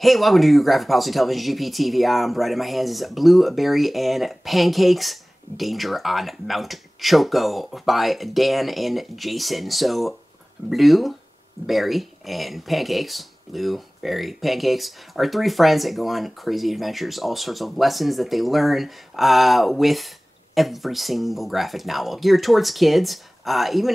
Hey, welcome to Graphic Policy Television GPTV. I'm Brett, and my hands is Blue, Barry and Pancakes Danger on Mount Choco by Dan and Jason. So, Blue, Barry and Pancakes, Blue, Barry Pancakes, are three friends that go on crazy adventures, all sorts of lessons that they learn uh, with every single graphic novel geared towards kids uh, even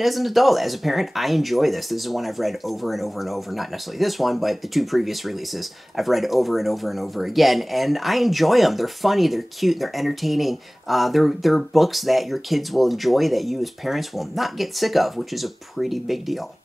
as an adult, as a parent, I enjoy this. This is one I've read over and over and over. Not necessarily this one, but the two previous releases I've read over and over and over again, and I enjoy them. They're funny, they're cute, they're entertaining. Uh, they're they're books that your kids will enjoy, that you as parents will not get sick of, which is a pretty big deal.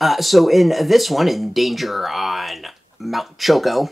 Uh, so in this one, in Danger on Mount Choco,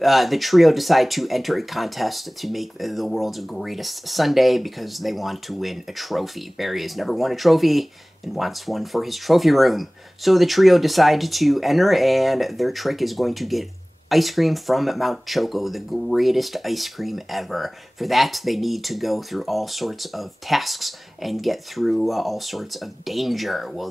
uh, the trio decide to enter a contest to make the world's greatest sundae because they want to win a trophy. Barry has never won a trophy and wants one for his trophy room. So the trio decide to enter, and their trick is going to get ice cream from Mount Choco, the greatest ice cream ever. For that, they need to go through all sorts of tasks and get through uh, all sorts of danger. Will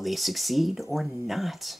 they succeed or not?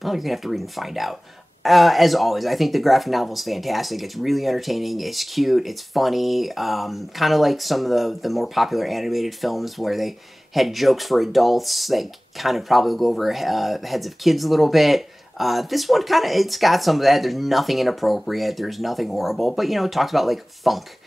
Well, you're going to have to read and find out uh, as always, I think the graphic novel is fantastic. It's really entertaining. It's cute. It's funny. Um, kind of like some of the the more popular animated films where they had jokes for adults that kind of probably go over uh, heads of kids a little bit. Uh, this one kind of it's got some of that. There's nothing inappropriate. There's nothing horrible. But you know, it talks about like funk.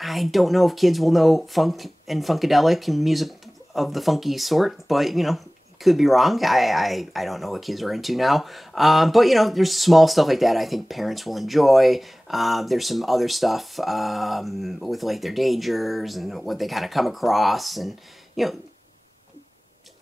I don't know if kids will know funk and funkadelic and music of the funky sort, but you know, could be wrong. I, I, I don't know what kids are into now. Um, but, you know, there's small stuff like that I think parents will enjoy. Um, there's some other stuff um, with, like, their dangers and what they kind of come across. And, you know,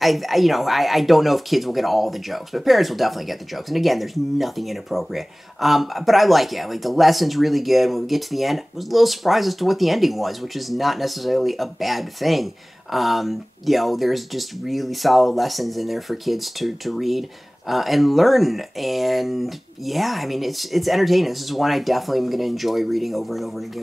I, I, you know I, I don't know if kids will get all the jokes, but parents will definitely get the jokes. And again, there's nothing inappropriate. Um, but I like it. Like the lesson's really good. When we get to the end, I was a little surprised as to what the ending was, which is not necessarily a bad thing. Um, you know, there's just really solid lessons in there for kids to to read. Uh, and learn. And yeah, I mean, it's it's entertaining. This is one I definitely am going to enjoy reading over and over and again,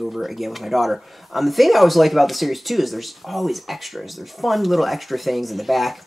over again with my daughter. Um, the thing I always like about the series too is there's always extras. There's fun little extra things in the back.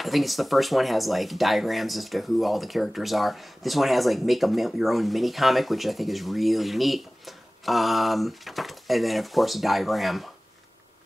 I think it's the first one has like diagrams as to who all the characters are. This one has like make a your own mini comic, which I think is really neat. Um, and then of course a diagram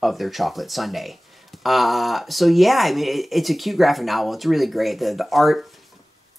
of their chocolate sundae. Uh, so yeah, I mean, it, it's a cute graphic novel. It's really great. The the art,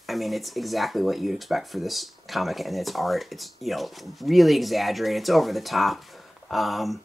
I mean, it's exactly what you'd expect for this comic and its art. It's you know really exaggerated. It's over the top. Um,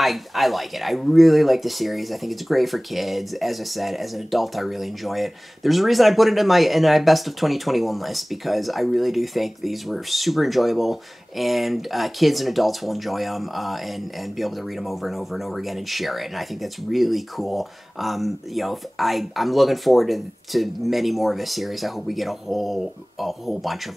I, I like it. I really like the series. I think it's great for kids. As I said, as an adult, I really enjoy it. There's a reason I put it in my in my best of 2021 list because I really do think these were super enjoyable, and uh, kids and adults will enjoy them uh, and and be able to read them over and over and over again and share it. And I think that's really cool. Um, you know, I I'm looking forward to to many more of this series. I hope we get a whole a whole bunch of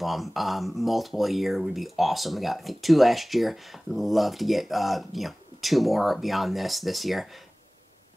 them. Um, multiple a year would be awesome. We got I think two last year. Love to get uh, you know two more beyond this this year.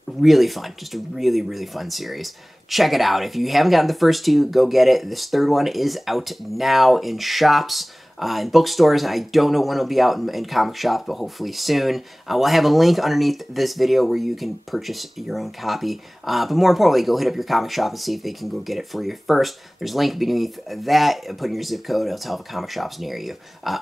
Really fun, just a really, really fun series. Check it out. If you haven't gotten the first two, go get it. This third one is out now in shops uh, in bookstores. I don't know when it'll be out in, in comic shops, but hopefully soon. Uh, we'll have a link underneath this video where you can purchase your own copy. Uh, but more importantly, go hit up your comic shop and see if they can go get it for you first. There's a link beneath that. Put in your zip code. It'll tell if a comic shop's near you. Uh,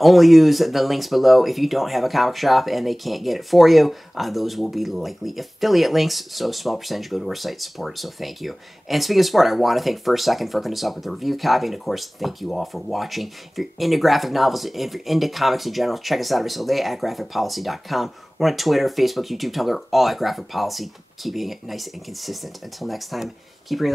only use the links below if you don't have a comic shop and they can't get it for you. Uh, those will be likely affiliate links, so small percentage go to our site support, so thank you. And speaking of support, I want to thank First Second for hooking us up with the review copy, and of course, thank you all for watching. If you're into graphic graphic novels, if you're into comics in general, check us out every single day at graphicpolicy.com. We're on Twitter, Facebook, YouTube, Tumblr, all at Graphic Policy, keeping it nice and consistent. Until next time, keep reading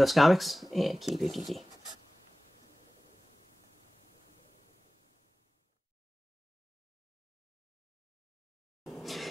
those comics and keep it geeky.